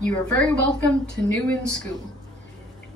You are very welcome to New Inn School.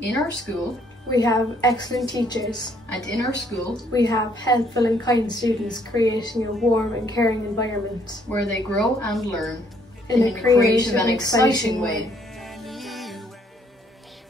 In our school, we have excellent teachers. And in our school, we have helpful and kind students creating a warm and caring environment. Where they grow and learn in, in a, creative, and exciting way.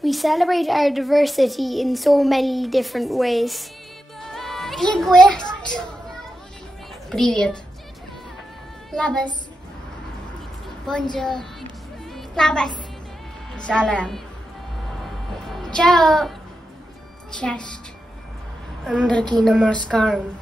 We celebrate our diversity in so many different ways. Привет. Привет. Лабас. Bonjour. Labas. Salam. Ciao. Chest. Andraki namaskaram.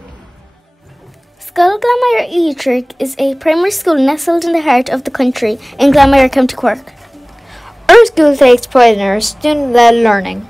Scoil Ghleanna Maghair Íochtaraigh is a primary school nestled in the heart of the country in Glanmire, County Cork. Our school takes pride in our student-led learning.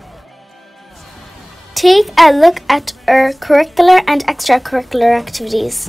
Take a look at our curricular and extracurricular activities.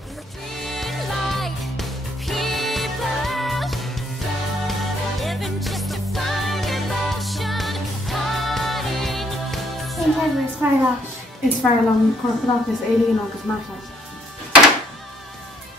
Is fear am corporachtas éon agus mar.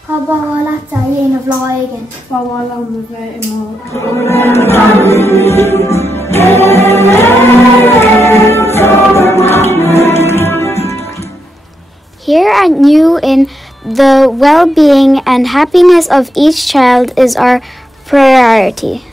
Cabála a dhéanamh láigen. Bháil am bheith i má Here at New Inn the well-being and happiness of each child is our priority.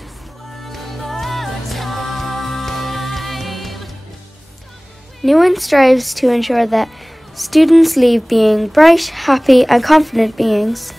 New Inn strives to ensure that students leave being bright, happy, and confident beings.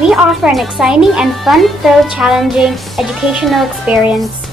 We offer an exciting and fun-filled, challenging educational experience.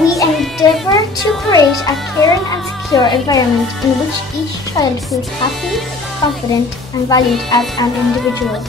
We endeavour to create a caring secure environment in which each child feels happy, confident, and valued as an individual.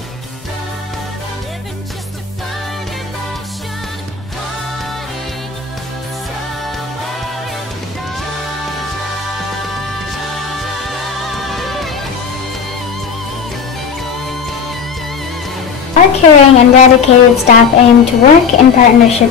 Our caring and dedicated staff aim to work in partnership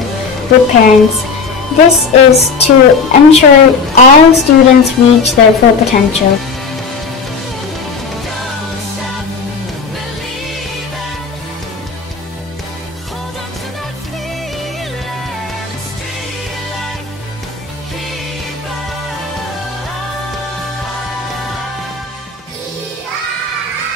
with parents. This is to ensure all students reach their full potential.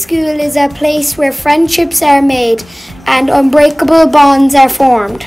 School is a place where friendships are made and unbreakable bonds are formed.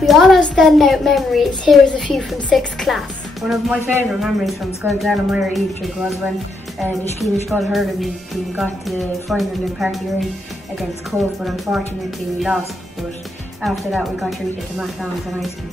We all have standout memories. Here is a few from 6th class. One of my favourite memories from Skull Glanamire Electric was when uh, the Sciath na Scol Hurling team got to the final in Páirc Uí Rinn against Cobh, but unfortunately we lost. But after that we got through to the McDonald's and ice cream.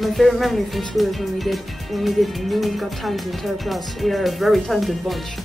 My favourite memory from school is when we did when we did Newman's Got Talent in third class. We are a very talented bunch.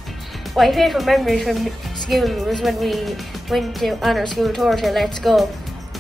My favourite memory from school was when we went to, on our school tour to Let's Go.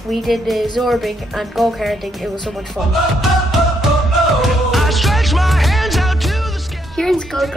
We did the zorbing and go karting. It was so much fun. I stretch my hands out to the. Here in Skull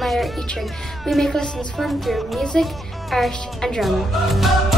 Meyer Eaching, we make lessons fun through music, art, and drama.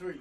This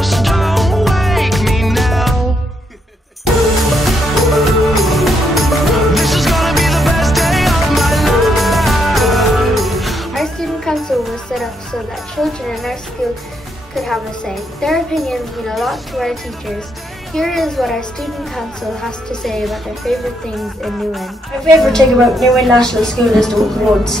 opinions mean a lot to our teachers. Here is what our student council has to say about their favourite things in New Inn. My favourite thing about Newman National School is the woods.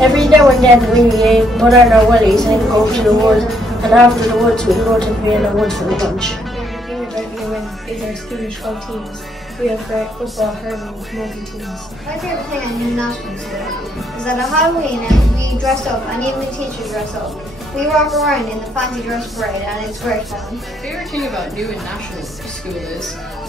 Every now and then we uh, put on our wellies and go to the woods, and after the woods we go to Vienna Woods for lunch. The thing about Newman is our Scottish club teams. We have great football, hurling, and smoking teams. My favorite thing at New National School is that on Halloween we dress up and even the teachers dress up. We walk around in the fancy dress parade and it's great fun. favorite thing about New Inn National School is the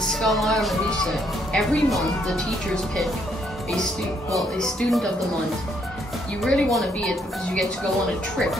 Scoláire na Míosa. Every month, the teachers pick a stu- well a student of the month. You really want to be it because you get to go on a trip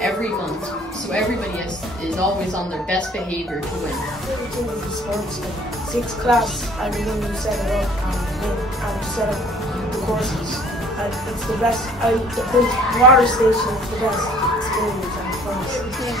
every month. So everybody is, is always on their best behavior to win. favorite thing is the sports day. Sixth class, oh, I'm the one who set it up and, and set up the courses. And it's the best. I, the, the water station is the best experience and fun. thing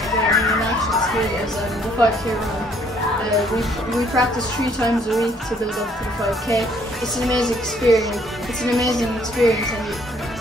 National School is um, the 5k run. Uh, we, we practice three times a week to build up to the 5k. It's an amazing experience. It's an amazing experience and you,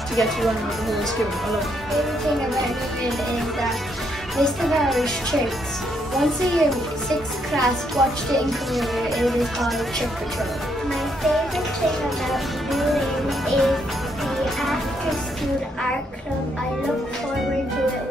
to get to run with the whole school. I love favorite thing about Newman is that List of Irish Tricks. Once a year, sixth class watched it in Korea. It is called Trick Patrol. My favorite thing about New Inn is the after school art club. I look forward to it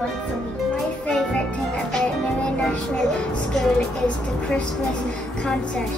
once a week. My favorite thing about New Inn National School is the Christmas concert.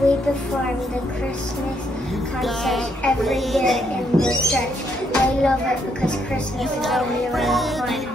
We perform the Christmas concert every year in the church. I love it because Christmas is only around the corner.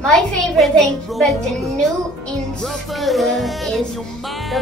My favorite thing about the New Inn school is the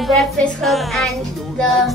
breakfast club and the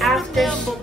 after school.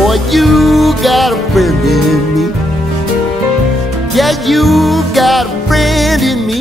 Boy, you got a friend in me. Yeah, you got a friend in me.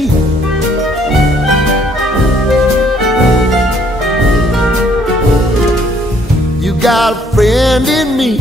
You got a friend in me.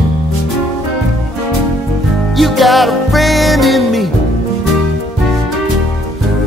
You got a friend in me.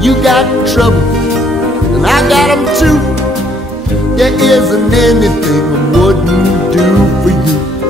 You got trouble, and I got them too. There isn't anything I wouldn't do for you.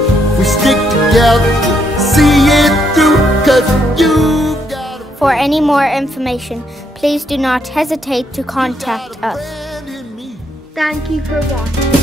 We stick together, see it through, cause you got a For any more information, please do not hesitate to contact us. friend in me. Thank you for watching.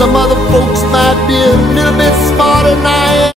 Some other folks might be a little bit smarter than I am.